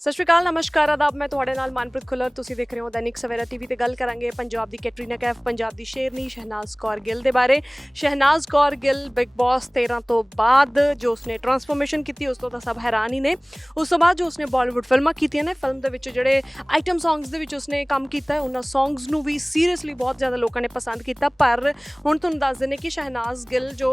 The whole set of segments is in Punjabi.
ਸਤਿ ਸ਼੍ਰੀ ਅਕਾਲ, ਨਮਸਕਾਰ, ਆਦਾਬ। ਮੈਂ ਤੁਹਾਡੇ ਨਾਲ ਮਨਪ੍ਰੀਤ ਖੁੱਲਰ। ਤੁਸੀਂ ਦੇਖ ਰਹੇ ਹੋ ਦੈਨਿਕ ਸਵੇਰਾ ਟੀਵੀ ਤੇ ਗੱਲ ਕਰਾਂਗੇ ਪੰਜਾਬ ਦੀ ਕੈਟਰੀਨਾ ਕੈਫ, ਪੰਜਾਬ ਦੀ ਸ਼ੇਰਨੀ, ਸ਼ਹਿਨਾਜ਼ ਕੌਰ ਗਿੱਲ ਦੇ ਬਾਰੇ। ਸ਼ਹਿਨਾਜ਼ ਕੌਰ ਗਿੱਲ, ਬਿਗ ਬਾਸ 13 ਤੋਂ ਬਾਅਦ ਜੋ ਉਸਨੇ ਟਰਾਂਸਫਰਮੇਸ਼ਨ ਕੀਤੀ, ਉਸ ਤੋਂ ਤਾਂ ਸਭ ਹੈਰਾਨ ਹੀ ਨੇ। ਉਸ ਤੋਂ ਬਾਅਦ ਜੋ ਉਸਨੇ ਬਾਲੀਵੁੱਡ ਫਿਲਮਾਂ ਕੀਤੀਆਂ ਨੇ, ਫਿਲਮ ਦੇ ਵਿੱਚ ਜਿਹੜੇ ਆਈਟਮ ਸੌਂਗਸ ਦੇ ਵਿੱਚ ਉਸਨੇ ਕੰਮ ਕੀਤਾ ਉਹਨਾਂ ਸੌਂਗਸ ਨੂੰ ਵੀ ਸੀਰੀਅਸਲੀ ਬਹੁਤ ਜ਼ਿਆਦਾ ਲੋਕਾਂ ਨੇ ਪਸੰਦ ਕੀਤਾ। ਪਰ ਹੁਣ ਤੁਹਾਨੂੰ ਦੱਸ ਦਿੰਦੇ ਕਿ ਸ਼ਹਿਨਾਜ਼ ਗਿੱਲ ਜੋ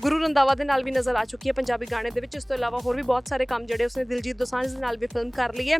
ਗੁਰੂ ਰੰਦਾਵਾ ਦੇ ਨਾਲ ਵੀ ਨਜ਼ਰ ਆ ਚੁੱਕੀ ਹੈ ਪੰਜਾਬੀ ਗਾਣੇ ਦੇ ਵਿੱਚ, ਇਸ ਤੋਂ ਇਲਾਵਾ ਹੋਰ ਵੀ ਬਹੁਤ ਸਾਰੇ ਕੰਮ ਜਿਹੜੇ ਉਸਨੇ ਦਿਲਜੀਤ ਦੋਸਾਂਝ ਦੇ ਨਾਲ ਵੀ ਫਿਲਮ ਕਰ ਲਈ ਹੈ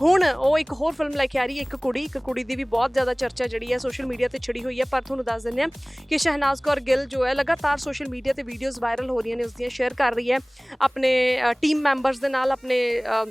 ਹੁਣ ਉਹ ਇੱਕ ਹੋਰ ਫਿਲਮ ਲੈ ਕੇ ਆ ਰਹੀ ਹੈ ਇੱਕ ਕੁੜੀ ਇੱਕ ਕੁੜੀ ਦੀ ਵੀ ਬਹੁਤ ਜ਼ਿਆਦਾ ਚਰਚਾ ਜਿਹੜੀ ਹੈ ਸੋਸ਼ਲ ਮੀਡੀਆ ਤੇ ਛਿੜੀ ਹੋਈ ਹੈ ਪਰ ਤੁਹਾਨੂੰ ਦੱਸ ਦਿੰਦੇ ਹਾਂ ਕਿ ਸ਼ਹਿਨਾਜ਼ ਕੌਰ ਗਿੱਲ ਜੋ ਹੈ ਲਗਾਤਾਰ ਸੋਸ਼ਲ ਮੀਡੀਆ ਤੇ ਵੀਡੀਓਜ਼ ਵਾਇਰਲ ਹੋ ਰਹੀਆਂ ਨੇ ਉਸ ਦੀਆਂ ਸ਼ੇਅਰ ਕਰ ਰਹੀ ਹੈ। ਆਪਣੇ ਟੀਮ ਮੈਂਬਰਸ ਦੇ ਨਾਲ ਆਪਣੇ ਅ,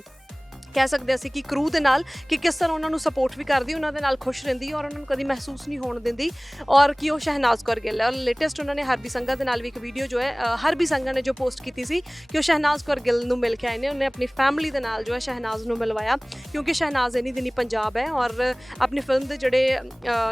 ਕਹਿ ਸਕਦੇ ਅਸੀਂ ਕਿ ਕਰੂ ਦੇ ਨਾਲ ਕਿ ਕਿਸ ਤਰ੍ਹਾਂ ਉਹਨਾਂ ਨੂੰ ਸਪੋਰਟ ਵੀ ਕਰਦੀ, ਉਹਨਾਂ ਦੇ ਨਾਲ ਖੁਸ਼ ਰਹਿੰਦੀ ਔਰ ਉਹਨਾਂ ਨੂੰ ਕਦੀ ਮਹਿਸੂਸ ਨਹੀਂ ਹੋਣ ਦਿੰਦੀ ਔਰ ਕਿ ਉਹ ਸ਼ਹਿਨਾਜ਼ ਕੌਰ ਗਿੱਲ ਹੈ। ਔਰ ਲੇਟੈਸਟ ਉਹਨਾਂ ਨੇ ਹਰਬੀ ਸੰਘਾ ਦੇ ਨਾਲ ਵੀ ਇੱਕ ਵੀਡੀਓ ਜੋ ਹੈ ਹਰਬੀ ਸੰਘਾ ਨੇ ਜੋ ਪੋਸਟ ਕੀਤੀ ਸੀ ਕਿ ਉਹ ਸ਼ਹਿਨਾਜ਼ ਕੌਰ ਗਿੱਲ ਨੂੰ ਮਿਲ ਕੇ ਆਏ ਨੇ, ਉਹਨੇ ਆਪਣੀ ਫੈਮਿਲੀ ਦੇ ਨਾਲ ਜੋ ਹੈ ਸ਼ਹਿਨਾਜ਼ ਨੂੰ ਮਿਲਵਾਇਆ ਕਿਉਂਕਿ ਸ਼ਹਿਨਾਜ਼ ਇਨੀ ਦਿਨੀ ਪੰਜਾਬ ਹੈ ਔਰ ਆਪਣੀ ਫਿਲਮ ਦੇ ਜਿਹੜੇ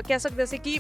ਕਹਿ ਸਕਦੇ ਸੀ ਕਿ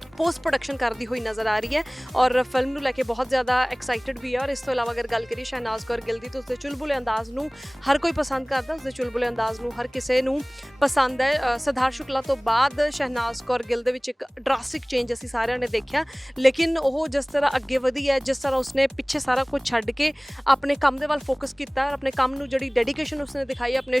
ਪੋਸਟ ਪ੍ਰੋਡਕਸ਼ਨ ਕਰਦੀ ਹੋਈ ਨਜ਼ਰ ਆ ਰਹੀ ਹੈ ਔਰ ਫਿਲਮ ਨੂੰ ਲੈ ਕੇ ਬਹੁਤ ਜ਼ਿਆਦਾ ਐਕਸਾਈਟਿਡ ਵੀ ਹੈ ਔਰ ਇਸ ਤੋਂ ਇਲਾਵਾ ਅਗਰ ਗੱਲ ਕਰੀਏ ਸ਼ਹਿਨਾਜ਼ ਕੌਰ ਗਿੱਲ ਦੀ ਤਾਂ ਉਸਦੇ ਚੁਲਬੁਲੇ ਅੰਦਾਜ਼ ਨੂੰ ਹਰ ਕੋਈ ਪਸੰਦ ਕਰਦਾ ਉਸਦੇ ਚੁਲਬੁਲੇ ਅੰਦਾਜ਼ ਨੂੰ ਹਰ ਕਿਸੇ ਨੂੰ ਪਸੰਦ ਹੈ। ਅ, ਸਿਧਾਰਥ ਸ਼ੁਕਲਾ ਤੋਂ ਬਾਅਦ ਸ਼ਹਿਨਾਜ਼ ਕੌਰ ਗਿੱਲ ਦੇ ਵਿੱਚ ਇੱਕ ਡਰਾਸਟਿਕ ਚੇਂਜ ਅਸੀਂ ਸਾਰਿਆਂ ਨੇ ਦੇਖਿਆ ਲੇਕਿਨ ਉਹ ਜਿਸ ਤਰ੍ਹਾਂ ਅੱਗੇ ਵਧੀ ਹੈ ਜਿਸ ਤਰ੍ਹਾਂ ਉਸਨੇ ਪਿੱਛੇ ਸਾਰਾ ਕੁਝ ਛੱਡ ਕੇ ਆਪਣੇ ਕੰਮ ਦੇ ਵੱਲ ਫੋਕਸ ਕੀਤਾ ਔਰ ਆਪਣੇ ਕੰਮ ਨੂੰ ਜਿਹੜੀ ਡੈਡੀਕੇਸ਼ਨ ਉਸਨੇ ਦਿਖਾਈ ਆਪਣੇ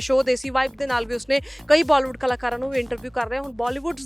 ਸ਼ੋਅ ਦੇਸੀ ਵਾਈਬ ਦੇ ਨਾਲ ਵੀ ਉਸਨੇ ਕਈ ਬਾਲੀਵੁੱਡ ਕਲਾਕਾਰਾਂ ਨੂੰ ਵੀ ਇੰਟਰਵਿਊ ਕਰ ਰਿਹਾ ਹੁਣ ਬਾਲੀਵੁੱਡ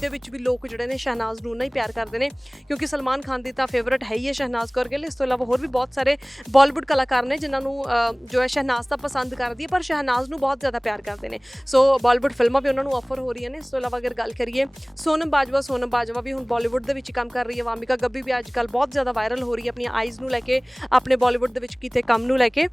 ਦੇ ਵਿੱਚ ਵੀ ਲੋਕ ਜਿਹੜੇ ਨੇ ਸ਼ਹਿਨਾਜ਼ ਨੂੰ ਨਹੀਂ ਪਿਆਰ ਕਰਦੇ ਨੇ, ਕਿਉਂਕਿ ਸਲਮਾਨ ਖਾਨ ਦੀ ਤਾਂ ਫੇਵਰਿਟ ਹੈ ਹੀ ਹੈ ਸ਼ਹਿਨਾਜ਼ ਕੌਰ ਗਿੱਲ। ਇਸ ਤੋਂ ਇਲਾਵਾ ਹੋਰ ਵੀ ਬਹੁਤ ਸਾਰੇ ਬਾਲੀਵੁੱਡ ਕਲਾਕਾਰ ਨੇ ਜਿਨ੍ਹਾਂ ਨੂੰ ਜੋ ਹੈ ਸ਼ਹਿਨਾਜ਼ ਤਾਂ ਪਸੰਦ ਕਰਦੀ ਹੈ, ਪਰ ਸ਼ਹਿਨਾਜ਼ ਨੂੰ ਬਹੁਤ ਜ਼ਿਆਦਾ ਪਿਆਰ ਕਰਦੇ ਨੇ। ਸੋ ਬਾਲੀਵੁੱਡ ਫਿਲਮਾਂ ਵੀ ਉਹਨਾਂ ਨੂੰ ਆਫਰ ਹੋ ਰਹੀਆਂ ਨੇ। ਇਸ ਤੋਂ ਇਲਾਵਾ ਅਗਰ ਗੱਲ ਕਰੀਏ, ਸੋਨਮ ਬਾਜਵਾ ਸੋਨਮ ਬਾਜਵਾ ਵੀ ਹੁਣ ਬਾਲੀਵੁੱਡ ਦੇ ਵਿੱਚ ਕੰਮ ਕਰ ਰਹੀ ਹੈ। ਵਾਮਿਕਾ ਗੱਬੀ ਵੀ ਅੱਜ ਕੱਲ੍ਹ ਬਹੁਤ ਜ਼ਿਆਦਾ ਵਾਇਰਲ ਹੋ ਰਹੀ ਹੈ, ਆਪਣੀਆਂ ਆਈਜ਼ ਨੂੰ ਲੈ ਕੇ, ਆਪਣੇ ਬਾਲੀਵੁੱਡ ਦੇ ਵਿੱਚ ਕੀਤੇ ਕੰਮ ਨੂੰ ਲੈ ਕੇ।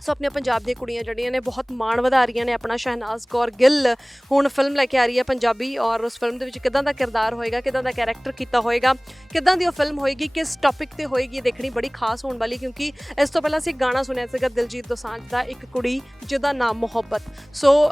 ਸੋ ਆਪਣੀਆਂ ਪੰਜਾਬ ਦੀਆਂ ਕੁੜੀਆਂ ਜਿਹੜੀਆਂ ਨੇ ਬਹੁਤ ਮਾਣ ਵਧਾ ਰਹੀਆਂ ਨੇ ਆਪਣਾ ਸ਼ਹਿਨਾਜ਼ ਕੌਰ ਗਿੱਲ। ਹੁਣ ਫਿਲਮ ਲੈ ਕੇ ਆ ਰਹੀ ਹੈ ਪੰਜਾਬੀ ਔਰ ਉਸ ਫਿਲਮ ਦੇ ਵਿੱਚ ਕਿਦਾਂ ਦਾ ਕਿਰਦਾਰ ਹੋਏਗਾ, ਕਿਦਾਂ ਦਾ ਕੈਰੈਕਟਰ ਕੀਤਾ ਹੋਏਗਾ, ਕਿਦਾਂ ਦੀ ਉਹ ਫਿਲਮ ਹੋਏਗੀ, ਕਿਸ ਟੌਪਿਕ ਤੇ ਹੋਏਗੀ ਦੇਖਣੀ ਬੜੀ ਖਾਸ ਹੋਣ ਵਾਲੀ ਕਿਉਂਕਿ ਇਸ ਤੋਂ ਪਹਿਲਾਂ ਅਸੀਂ ਗਾਣਾ ਸੁਣਿਆ ਸੀਗਾ ਦਿਲਜੀਤ ਦੋਸਾਂਝ ਦਾ, ਇੱਕ ਕੁੜੀ ਜਿਹਦਾ ਨਾਮ ਮੁਹੱਬਤ। ਸੋ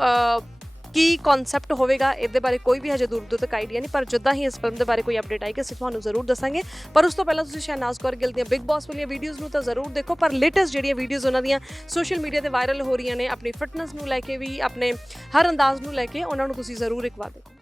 ਕੀ ਕਨਸੈਪਟ ਹੋਵੇਗਾ, ਇਹਦੇ ਬਾਰੇ ਕੋਈ ਵੀ ਹਜੇ ਦੂਰ ਦੂਰ ਤੱਕ ਆਈਡੀਆ ਨਹੀਂ, ਪਰ ਜਿੱਦਾਂ ਹੀ ਇਸ ਫਿਲਮ ਦੇ ਬਾਰੇ ਕੋਈ ਅਪਡੇਟ ਆਏਗੀ, ਅਸੀਂ ਤੁਹਾਨੂੰ ਜ਼ਰੂਰ ਦੱਸਾਂਗੇ। ਪਰ ਉਸ ਤੋਂ ਪਹਿਲਾਂ ਤੁਸੀਂ ਸ਼ਹਿਨਾਜ਼ ਕੌਰ ਗਿੱਲ ਦੀਆਂ ਬਿਗ ਬਾਸ ਵਾਲੀਆਂ ਵੀਡੀਓਜ਼ ਨੂੰ ਤਾਂ ਜ਼ਰੂਰ ਦੇਖੋ, ਪਰ ਲੇਟੈਸਟ ਜਿਹੜੀਆਂ ਵੀਡੀਓਜ਼ ਉਹਨਾਂ ਦੀਆਂ ਸੋਸ਼ਲ ਮੀਡੀਆ ਤੇ ਵਾਇਰਲ ਹੋ ਰਹੀਆਂ ਨੇ, ਆਪਣੀ ਫਿਟਨੈਸ ਨੂੰ ਲੈ ਕੇ ਵੀ, ਆਪਣੇ ਹਰ ਅੰਦਾਜ਼ ਨੂੰ ਲੈ ਕੇ ਉਹਨਾਂ ਨੂੰ ਤੁਸੀਂ ਜ਼ਰੂਰ ਇੱਕ ਵਾਰ ਦੇਖੋ।